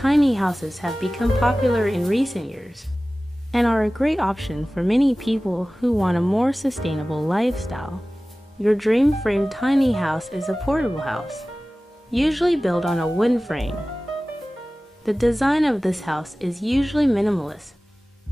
tiny houses have become popular in recent years and are a great option for many people who want a more sustainable lifestyle. Your dream frame tiny house is a portable house, usually built on a wooden frame. The design of this house is usually minimalist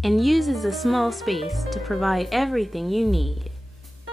and uses a small space to provide everything you need.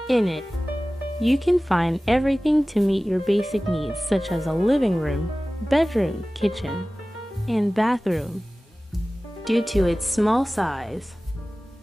In it, you can find everything to meet your basic needs such as a living room, bedroom, kitchen, and bathroom. Due to its small size,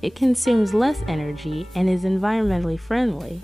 it consumes less energy and is environmentally friendly.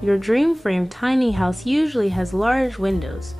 Your dream frame tiny house usually has large windows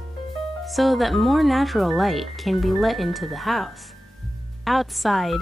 so that more natural light can be let into the house. Outside,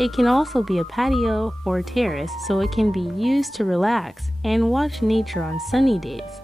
it can also be a patio or terrace so it can be used to relax and watch nature on sunny days.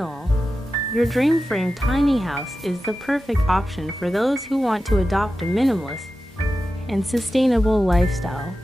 All your dream frame tiny house is the perfect option for those who want to adopt a minimalist and sustainable lifestyle.